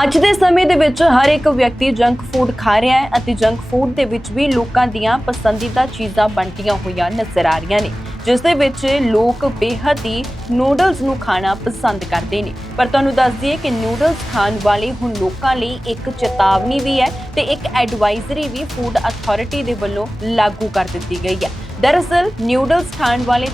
ਅੱਜ ਦੇ ਸਮੇਂ ਦੇ ਵਿੱਚ ਹਰ ਇੱਕ ਵਿਅਕਤੀ ਜੰਕ ਫੂਡ ਖਾ ਰਿਹਾ ਹੈ ਅਤੇ ਜੰਕ ਫੂਡ ਦੇ ਵਿੱਚ ਵੀ ਲੋਕਾਂ ਦੀਆਂ ਪਸੰਦੀਦਾ ਚੀਜ਼ਾਂ ਬਣਦੀਆਂ ਹੋਈਆਂ ਨਜ਼ਰ ਆ ਰਹੀਆਂ ਨੇ, ਜਿਸ ਦੇ ਵਿੱਚ ਲੋਕ ਬੇਹੱਦ ਹੀ ਨੂਡਲਸ ਨੂੰ ਖਾਣਾ ਪਸੰਦ ਕਰਦੇ ਨੇ। ਪਰ ਤੁਹਾਨੂੰ ਦੱਸ ਦਈਏ ਕਿ ਨੂਡਲਸ ਖਾਣ ਵਾਲੇ ਹੁਣ ਲੋਕਾਂ ਲਈ ਇੱਕ ਚੇਤਾਵਨੀ ਵੀ ਹੈ ਤੇ ਇੱਕ ਐਡਵਾਈਜ਼ਰੀ ਵੀ ਫੂਡ ਅਥਾਰਟੀ ਦੇ ਵੱਲੋਂ ਲਾਗੂ ਕਰ ਦਿੱਤੀ ਗਈ ਹੈ। ਦਰਅਸਲ ਨੂਡਲਸ ਖਾਣ ਵਾਲੇ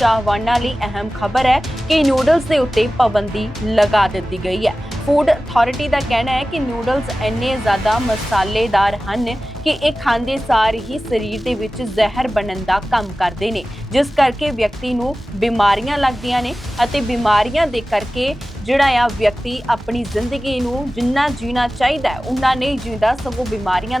ਚਾਹਵਾਨਾਂ ਲਈ ਅਹਿਮ ਖਬਰ ਹੈ ਕਿ ਨੂਡਲਸ ਦੇ ਉੱਤੇ ਪਾਬੰਦੀ ਲਗਾ ਦਿੱਤੀ ਗਈ ਹੈ। ਫੂਡ ਅਥਾਰਟੀ ਦਾ ਕਹਿਣਾ ਹੈ ਕਿ ਨੂਡਲਸ ਇੰਨੇ ਜ਼ਿਆਦਾ ਮਸਾਲੇਦਾਰ ਹਨ ਕਿ ਇਹ ਖਾਂਦੇ ਸਾਰ ਹੀ ਸਰੀਰ ਦੇ ਵਿੱਚ ਜ਼ਹਿਰ ਬਣਨ ਦਾ ਕੰਮ ਕਰਦੇ ਨੇ। ਜਿਸ ਕਰਕੇ ਵਿਅਕਤੀ ਨੂੰ ਬਿਮਾਰੀਆਂ ਲੱਗਦੀਆਂ ਨੇ ਅਤੇ ਬਿਮਾਰੀਆਂ ਦੇ ਕਰਕੇ ਜਿਹੜਾ ਆ ਵਿਅਕਤੀ ਆਪਣੀ ਜ਼ਿੰਦਗੀ ਨੂੰ ਜਿੰਨਾ ਜੀਣਾ ਚਾਹੀਦਾ ਹੈ ਉਨਾ ਨਹੀਂ ਜੀਂਦਾ, ਸਗੋਂ ਬਿਮਾਰੀਆਂ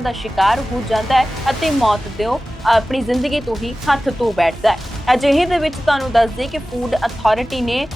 ਦਾ ਸ਼ਿਕਾਰ ਹੋ ਜਾਂਦਾ ਹੈ ਅਤੇ ਮੌਤ ਦੇ ਆਪਣੀ ਜ਼ਿੰਦਗੀ ਤੋਂ ਹੀ ਹੱਥ ਧੋ ਬੈਠਦਾ ਹੈ। ਅਜਿਹੇ ਦੇ ਵਿੱਚ ਤੁਹਾਨੂੰ ਦੱਸ ਦਈਏ ਕਿ ਫੂਡ ਅਥਾਰਟੀ ਨੇ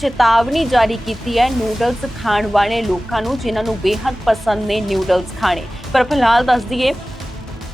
ਚੇਤਾਵਨੀ ਜਾਰੀ ਕੀਤੀ ਹੈ ਨੂਡਲਸ ਖਾਣ ਵਾਲੇ ਲੋਕਾਂ ਨੂੰ, ਜਿਨ੍ਹਾਂ ਨੂੰ ਬੇਹੱਦ ਪਸੰਦ ਨੇ ਨੂਡਲਸ ਖਾਣੇ। ਪਰ ਫਿਲਹਾਲ ਦੱਸ ਦਈਏ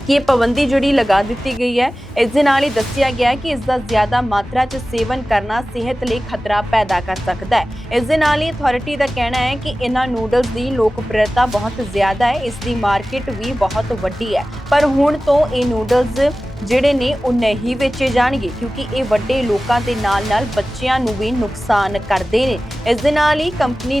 ਕਿ ਇਹ ਪਾਬੰਦੀ ਜਿਹੜੀ ਲਗਾ ਦਿੱਤੀ ਗਈ ਹੈ, ਇਸ ਦੇ ਨਾਲ ਹੀ ਦੱਸਿਆ ਗਿਆ ਹੈ ਕਿ ਇਸ ਦਾ ਜ਼ਿਆਦਾ ਮਾਤਰਾ 'ਚ ਸੇਵਨ ਕਰਨਾ ਸਿਹਤ ਲਈ ਖਤਰਾ ਪੈਦਾ ਕਰ ਸਕਦਾ ਹੈ। ਇਸ ਦੇ ਨਾਲ ਹੀ ਅਥਾਰਟੀ ਦਾ ਕਹਿਣਾ ਹੈ ਕਿ ਇਹਨਾਂ ਨੂਡਲਸ ਦੀ ਲੋਕਪ੍ਰਿਯਤਾ ਬਹੁਤ ਜ਼ਿਆਦਾ ਹੈ, ਇਸ ਦੀ ਮਾਰਕੀਟ ਵੀ ਬਹੁਤ ਵੱਡੀ ਹੈ। ਪਰ ਹੁਣ ਤੋਂ ਇਹ ਨੂਡਲਸ ਜਿਹੜੇ ਨੇ ਉਹ ਨਹੀਂ ਵੇਚੇ ਜਾਣਗੇ ਕਿਉਂਕਿ ਇਹ ਵੱਡੇ ਲੋਕਾਂ ਦੇ ਨਾਲ-ਨਾਲ ਬੱਚਿਆਂ ਨੂੰ ਵੀ ਨੁਕਸਾਨ ਕਰਦੇ ਨੇ। ਇਸ ਦੇ ਨਾਲ ਹੀ ਕੰਪਨੀ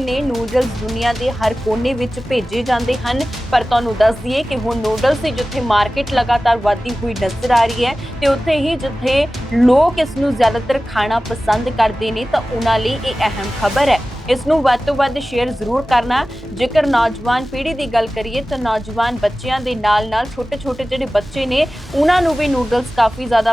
ਨੇ ਨੂਡਲਸ ਦੁਨੀਆ ਦੇ ਹਰ ਕੋਨੇ ਵਿੱਚ ਭੇਜੇ ਜਾਂਦੇ ਹਨ। ਪਰ ਤੁਹਾਨੂੰ ਦੱਸ ਦਈਏ ਕਿ ਹੁਣ ਨੂਡਲਸ ਦੀ ਜਿੱਥੇ ਮਾਰਕੀਟ ਲਗਾਤਾਰ ਵਧਦੀ ਹੋਈ ਨਜ਼ਰ ਆ ਰਹੀ ਹੈ ਤੇ ਉੱਥੇ ਹੀ ਜਿੱਥੇ ਲੋਕ ਇਸ ਨੂੰ ਜ਼ਿਆਦਾਤਰ ਖਾਣਾ ਪਸੰਦ ਕਰਦੇ ਨੇ ਤਾਂ ਉਹਨਾਂ ਲਈ ਇਹ ਅਹਿਮ ਖਬਰ ਹੈ। ਇਸ ਨੂੰ ਵੱਧ ਤੋਂ ਵੱਧ ਸ਼ੇਅਰ ਜ਼ਰੂਰ ਕਰਨਾ। ਜੇਕਰ ਨੌਜਵਾਨ ਪੀੜ੍ਹੀ ਦੀ ਗੱਲ ਕਰੀਏ ਤਾਂ ਨੌਜਵਾਨ ਬੱਚਿਆਂ ਦੇ ਨਾਲ-ਨਾਲ ਛੋਟੇ-ਛੋਟੇ ਜਿਹੜੇ ਬੱਚੇ ਨੇ, ਉਹਨਾਂ ਨੂੰ ਵੀ ਨੂਡਲਸ ਕਾਫੀ ਜ਼ਿਆਦਾ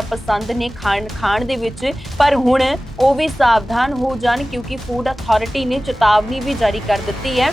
ਪਸੰਦ ਨੇ ਖਾਣ ਖਾਣ ਦੇ ਵਿੱਚ। ਪਰ ਹੁਣ ਉਹ ਵੀ ਸਾਵਧਾਨ ਹੋ ਜਾਣ ਕਿਉਂਕਿ ਫੂਡ ਅਥਾਰਟੀ ਨੇ ਚੇਤਾਵਨੀ ਵੀ ਜਾਰੀ ਕਰ ਦਿੱਤੀ ਹੈ।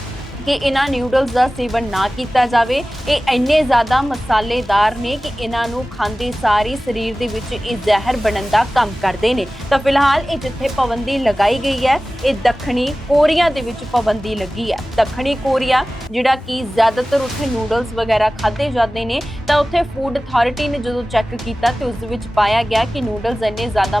ਕਿ ਇਹਨਾਂ ਨਿਊਡਲਸ ਦਾ ਸੇਵਨ ਨਾ ਕੀਤਾ ਜਾਵੇ। ਇਹ ਇੰਨੇ ਜ਼ਿਆਦਾ ਮਸਾਲੇਦਾਰ ਨੇ ਕਿ ਇਹਨਾਂ ਨੂੰ ਖਾਂਦੇ ਸਾਰੀ ਸਰੀਰ ਦੇ ਵਿੱਚ ਇਹ ਜ਼ਹਿਰ ਬਣਨ ਦਾ ਕੰਮ ਕਰਦੇ ਨੇ। ਤਾਂ ਫਿਲਹਾਲ ਇਹ ਜਿੱਥੇ ਪਾਬੰਦੀ ਲਗਾਈ ਗਈ ਹੈ, ਇਹ ਦੱਖਣੀ ਕੋਰੀਆ ਦੇ ਵਿੱਚ ਪਾਬੰਦੀ ਲੱਗੀ ਹੈ। ਦੱਖਣੀ ਕੋਰੀਆ, ਜਿਹੜਾ ਕਿ ਜ਼ਿਆਦਾਤਰ ਉੱਥੇ ਨੂਡਲਸ ਵਗੈਰਾ ਖਾਦੇ ਜਾਂਦੇ ਨੇ, ਤਾਂ ਉੱਥੇ ਫੂਡ ਅਥਾਰਟੀ ਨੇ ਜਦੋਂ ਚੈੱਕ ਕੀਤਾ ਤੇ ਉਸ ਦੇ ਵਿੱਚ ਪਾਇਆ ਗਿਆ ਕਿ ਨੂਡਲਸ ਇੰਨੇ ਜ਼ਿਆਦਾ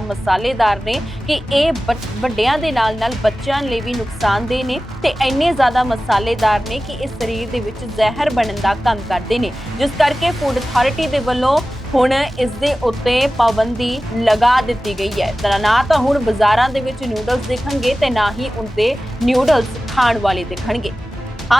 ਮਸਾਲੇਦਾਰ ਨੇ ਕਿ ਇਹ ਬ- ਵੱਡਿਆਂ ਦੇ ਨਾਲ ਨਾਲ ਬੱਚਿਆਂ ਲਈ ਵੀ ਨੁਕਸਾਨਦੇਹ ਨੇ ਤੇ ਇੰਨੇ ਜ਼ਿਆਦਾ ਮਸਾਲੇ ਮਸਾਲੇਦਾਰ ਨੇ ਕਿ ਇਹ ਸਰੀਰ ਦੇ ਵਿੱਚ ਜ਼ਹਿਰ ਬਣਨ ਦਾ ਕੰਮ ਕਰਦੇ ਨੇ। ਜਿਸ ਕਰਕੇ ਫੂਡ ਅਥਾਰਟੀ ਦੇ ਵੱਲੋਂ ਹੁਣ ਇਸ ਦੇ ਉੱਤੇ ਪਾਬੰਦੀ ਲਗਾ ਦਿੱਤੀ ਗਈ ਹੈ। ਤਾਂ ਨਾ ਤਾਂ ਹੁਣ ਬਾਜ਼ਾਰਾਂ ਦੇ ਵਿੱਚ ਨੂਡਲਸ ਦਿਖਣਗੇ ਤੇ ਨਾ ਹੀ ਉਨਤੇ ਨੂਡਲਸ ਖਾਣ ਵਾਲੇ ਦਿਖਣਗੇ।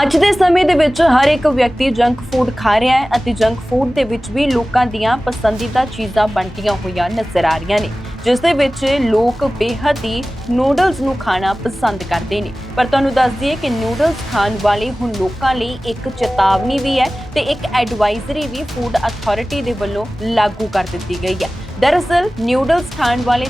ਅੱਜ ਦੇ ਸਮੇਂ ਦੇ ਵਿੱਚ ਹਰ ਇੱਕ ਵਿਅਕਤੀ ਜੰਕ ਫੂਡ ਖਾ ਰਿਹਾ ਹੈ ਅਤੇ ਜੰਕ ਫੂਡ ਦੇ ਵਿੱਚ ਵੀ ਲੋਕਾਂ ਦੀਆਂ ਪਸੰਦੀਦਾ ਚੀਜ਼ਾਂ ਬਣਦੀਆਂ ਹੋਈਆਂ ਨਜ਼ਰ ਆ ਰਹੀਆਂ ਨੇ। ਜਿਸ ਦੇ ਵਿੱਚ ਲੋਕ ਬੇਹੱਦ ਹੀ ਨੂਡਲਸ ਨੂੰ ਖਾਣਾ ਪਸੰਦ ਕਰਦੇ ਨੇ। ਪਰ ਤੁਹਾਨੂੰ ਦੱਸ ਦਈਏ ਕਿ ਨੂਡਲਸ ਖਾਣ ਵਾਲੇ ਹੁਣ ਲੋਕਾਂ ਲਈ ਇੱਕ ਚੇਤਾਵਨੀ ਵੀ ਹੈ ਤੇ ਇੱਕ ਐਡਵਾਈਜ਼ਰੀ ਵੀ ਫੂਡ ਅਥਾਰਟੀ ਦੇ ਵੱਲੋਂ ਲਾਗੂ ਕਰ ਦਿੱਤੀ ਗਈ ਹੈ। ਦਰਅਸਲ ਨੂਡਲਸ ਖਾਣ ਵਾਲੇ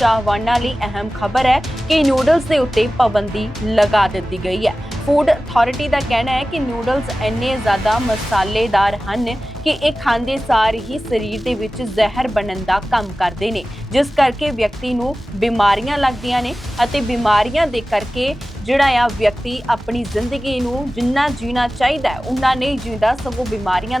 ਚਾਹਵਾਨਾਂ ਲਈ ਅਹਿਮ ਖਬਰ ਹੈ ਕਿ ਨੂਡਲਸ ਦੇ ਉੱਤੇ ਪਾਬੰਦੀ ਲਗਾ ਦਿੱਤੀ ਗਈ ਹੈ। ਫੂਡ ਅਥਾਰਟੀ ਦਾ ਕਹਿਣਾ ਹੈ ਕਿ ਨੂਡਲਸ ਇੰਨੇ ਜ਼ਿਆਦਾ ਮਸਾਲੇਦਾਰ ਹਨ ਕਿ ਇਹ ਖਾਂਦੇ ਸਾਰ ਹੀ ਸਰੀਰ ਦੇ ਵਿੱਚ ਜ਼ਹਿਰ ਬਣਨ ਦਾ ਕੰਮ ਕਰਦੇ ਨੇ। ਜਿਸ ਕਰਕੇ ਵਿਅਕਤੀ ਨੂੰ ਬਿਮਾਰੀਆਂ ਲੱਗਦੀਆਂ ਨੇ ਅਤੇ ਬਿਮਾਰੀਆਂ ਦੇ ਕਰਕੇ ਜਿਹੜਾ ਆ ਵਿਅਕਤੀ ਆਪਣੀ ਜ਼ਿੰਦਗੀ ਨੂੰ ਜਿੰਨਾ ਜੀਣਾ ਚਾਹੀਦਾ ਹੈ ਉਨਾ ਨਹੀਂ ਜੀਂਦਾ, ਸਗੋਂ ਬਿਮਾਰੀਆਂ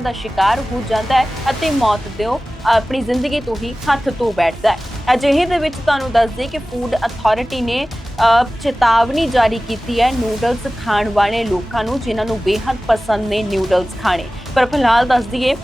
ਦਾ ਸ਼ਿਕਾਰ ਹੋ ਜਾਂਦਾ ਹੈ ਅਤੇ ਮੌਤ ਦਿਓ, ਆਪਣੀ ਜ਼ਿੰਦਗੀ ਤੋਂ ਹੀ ਹੱਥ ਧੋ ਬੈਠਦਾ ਹੈ। ਅਜਿਹੇ ਦੇ ਵਿੱਚ ਤੁਹਾਨੂੰ ਦੱਸ ਦਈਏ ਕਿ ਫੂਡ ਅਥਾਰਟੀ ਨੇ ਚੇਤਾਵਨੀ ਜਾਰੀ ਕੀਤੀ ਹੈ ਨੂਡਲਸ ਖਾਣ ਵਾਲੇ ਲੋਕਾਂ ਨੂੰ, ਜਿਨ੍ਹਾਂ ਨੂੰ ਬੇਹੱਦ ਪਸੰਦ ਨੇ ਨੂਡਲਸ ਖਾਣੇ। ਪਰ ਫਿਲਹਾਲ ਦੱਸ ਦਈਏ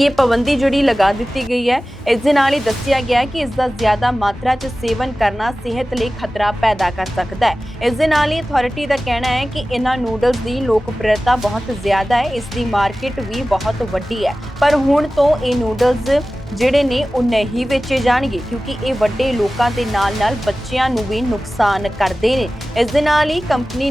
ਕਿ ਇਹ ਪਾਬੰਦੀ ਜਿਹੜੀ ਲਗਾ ਦਿੱਤੀ ਗਈ ਹੈ, ਇਸ ਦੇ ਨਾਲ ਹੀ ਦੱਸਿਆ ਗਿਆ ਹੈ ਕਿ ਇਸ ਦਾ ਜ਼ਿਆਦਾ ਮਾਤਰਾ 'ਚ ਸੇਵਨ ਕਰਨਾ ਸਿਹਤ ਲਈ ਖਤਰਾ ਪੈਦਾ ਕਰ ਸਕਦਾ ਹੈ। ਇਸ ਦੇ ਨਾਲ ਹੀ ਅਥਾਰਟੀ ਦਾ ਕਹਿਣਾ ਹੈ ਕਿ ਇਹਨਾਂ ਨੂਡਲਸ ਦੀ ਲੋਕਪ੍ਰਿਯਤਾ ਬਹੁਤ ਜ਼ਿਆਦਾ ਹੈ, ਇਸ ਦੀ ਮਾਰਕੀਟ ਵੀ ਬਹੁਤ ਵੱਡੀ ਹੈ। ਪਰ ਹੁਣ ਤੋਂ ਇਹ ਨੂਡਲਸ ਜਿਹੜੇ ਨੇ ਉਹ ਨਹੀਂ ਵੇਚੇ ਜਾਣਗੇ, ਕਿਉਂਕਿ ਇਹ ਵੱਡੇ ਲੋਕਾਂ ਦੇ ਨਾਲ-ਨਾਲ ਬੱਚਿਆਂ ਨੂੰ ਵੀ ਨੁਕਸਾਨ ਕਰਦੇ ਨੇ। ਇਸ ਦੇ ਨਾਲ ਹੀ ਕੰਪਨੀ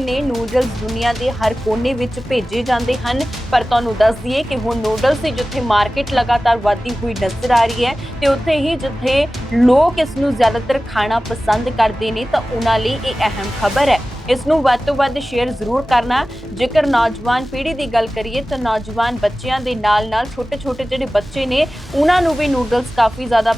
ਨੇ ਨੂਡਲਸ ਦੁਨੀਆ ਦੇ ਹਰ ਕੋਨੇ ਵਿੱਚ ਭੇਜੇ ਜਾਂਦੇ ਹਨ। ਪਰ ਤੁਹਾਨੂੰ ਦੱਸ ਦਈਏ ਕਿ ਹੁਣ ਨੂਡਲਸ ਦੀ ਜਿੱਥੇ ਮਾਰਕੀਟ ਲਗਾਤਾਰ ਵਧਦੀ ਹੋਈ ਨਜ਼ਰ ਆ ਰਹੀ ਹੈ ਤੇ ਉੱਥੇ ਹੀ ਜਿੱਥੇ ਲੋਕ ਇਸ ਨੂੰ ਜ਼ਿਆਦਾਤਰ ਖਾਣਾ ਪਸੰਦ ਕਰਦੇ ਨੇ, ਤਾਂ ਉਹਨਾਂ ਲਈ ਇਹ ਅਹਿਮ ਖਬਰ ਹੈ। ਇਸ ਨੂੰ ਵੱਧ ਤੋਂ ਵੱਧ ਸ਼ੇਅਰ ਜ਼ਰੂਰ ਕਰਨਾ। ਜੇਕਰ ਨੌਜਵਾਨ ਪੀੜ੍ਹੀ ਦੀ ਗੱਲ ਕਰੀਏ ਤਾਂ ਨੌਜਵਾਨ ਬੱਚਿਆਂ ਦੇ ਨਾਲ-ਨਾਲ ਛੋਟੇ-ਛੋਟੇ ਜਿਹੜੇ ਬੱਚੇ ਨੇ, ਉਹਨਾਂ ਨੂੰ ਵੀ ਨੂਡਲਸ ਕਾਫੀ ਜ਼ਿਆਦਾ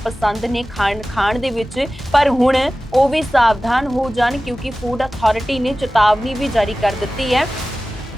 ਪਸੰਦ ਨੇ ਖਾਣ ਖਾਣ ਦੇ ਵਿੱਚ। ਪਰ ਹੁਣ ਉਹ ਵੀ ਸਾਵਧਾਨ ਹੋ ਜਾਣ ਕਿਉਂਕਿ ਫੂਡ ਅਥਾਰਟੀ ਨੇ ਚੇਤਾਵਨੀ ਵੀ ਜਾਰੀ ਕਰ ਦਿੱਤੀ ਹੈ।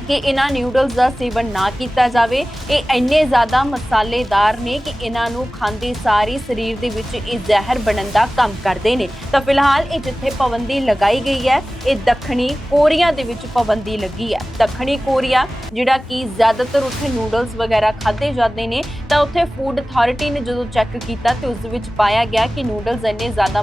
ਕਿ ਇਹਨਾਂ ਨਿਊਡਲਸ ਦਾ ਸੇਵਨ ਨਾ ਕੀਤਾ ਜਾਵੇ। ਇਹ ਇੰਨੇ ਜ਼ਿਆਦਾ ਮਸਾਲੇਦਾਰ ਨੇ ਕਿ ਇਹਨਾਂ ਨੂੰ ਖਾਂਦੇ ਸਾਰੀ ਸਰੀਰ ਦੇ ਵਿੱਚ ਇਹ ਜ਼ਹਿਰ ਬਣਨ ਦਾ ਕੰਮ ਕਰਦੇ ਨੇ। ਤਾਂ ਫਿਲਹਾਲ ਇਹ ਜਿੱਥੇ ਪਾਬੰਦੀ ਲਗਾਈ ਗਈ ਹੈ, ਇਹ ਦੱਖਣੀ ਕੋਰੀਆ ਦੇ ਵਿੱਚ ਪਾਬੰਦੀ ਲੱਗੀ ਹੈ। ਦੱਖਣੀ ਕੋਰੀਆ, ਜਿਹੜਾ ਕਿ ਜ਼ਿਆਦਾਤਰ ਉੱਥੇ ਨੂਡਲਸ ਵਗੈਰਾ ਖਾਦੇ ਜਾਂਦੇ ਨੇ, ਤਾਂ ਉੱਥੇ ਫੂਡ ਅਥਾਰਟੀ ਨੇ ਜਦੋਂ ਚੈੱਕ ਕੀਤਾ ਤੇ ਉਸ ਦੇ ਵਿੱਚ ਪਾਇਆ ਗਿਆ ਕਿ ਨੂਡਲਸ ਇੰਨੇ ਜ਼ਿਆਦਾ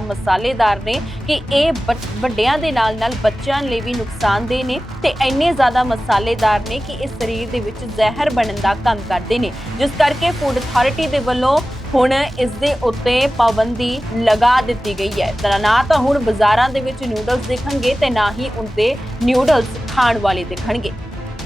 ਮਸਾਲੇਦਾਰ ਨੇ ਕਿ ਇਹ ਬ- ਵੱਡਿਆਂ ਦੇ ਨਾਲ ਨਾਲ ਬੱਚਿਆਂ ਲਈ ਵੀ ਨੁਕਸਾਨਦੇਹ ਨੇ ਤੇ ਇੰਨੇ ਜ਼ਿਆਦਾ ਮਸਾਲੇ ਮਸਾਲੇਦਾਰ ਨੇ ਕਿ ਇਹ ਸਰੀਰ ਦੇ ਵਿੱਚ ਜ਼ਹਿਰ ਬਣਨ ਦਾ ਕੰਮ ਕਰਦੇ ਨੇ। ਜਿਸ ਕਰਕੇ ਫੂਡ ਅਥਾਰਟੀ ਦੇ ਵੱਲੋਂ ਹੁਣ ਇਸ ਦੇ ਉੱਤੇ ਪਾਬੰਦੀ ਲਗਾ ਦਿੱਤੀ ਗਈ ਹੈ। ਤਾਂ ਨਾ ਤਾਂ ਹੁਣ ਬਾਜ਼ਾਰਾਂ ਦੇ ਵਿੱਚ ਨੂਡਲਸ ਦਿਖਣਗੇ ਤੇ ਨਾ ਹੀ ਉੱਤੇ ਨਿਊਡਲਸ ਖਾਣ ਵਾਲੇ ਦਿਖਣਗੇ।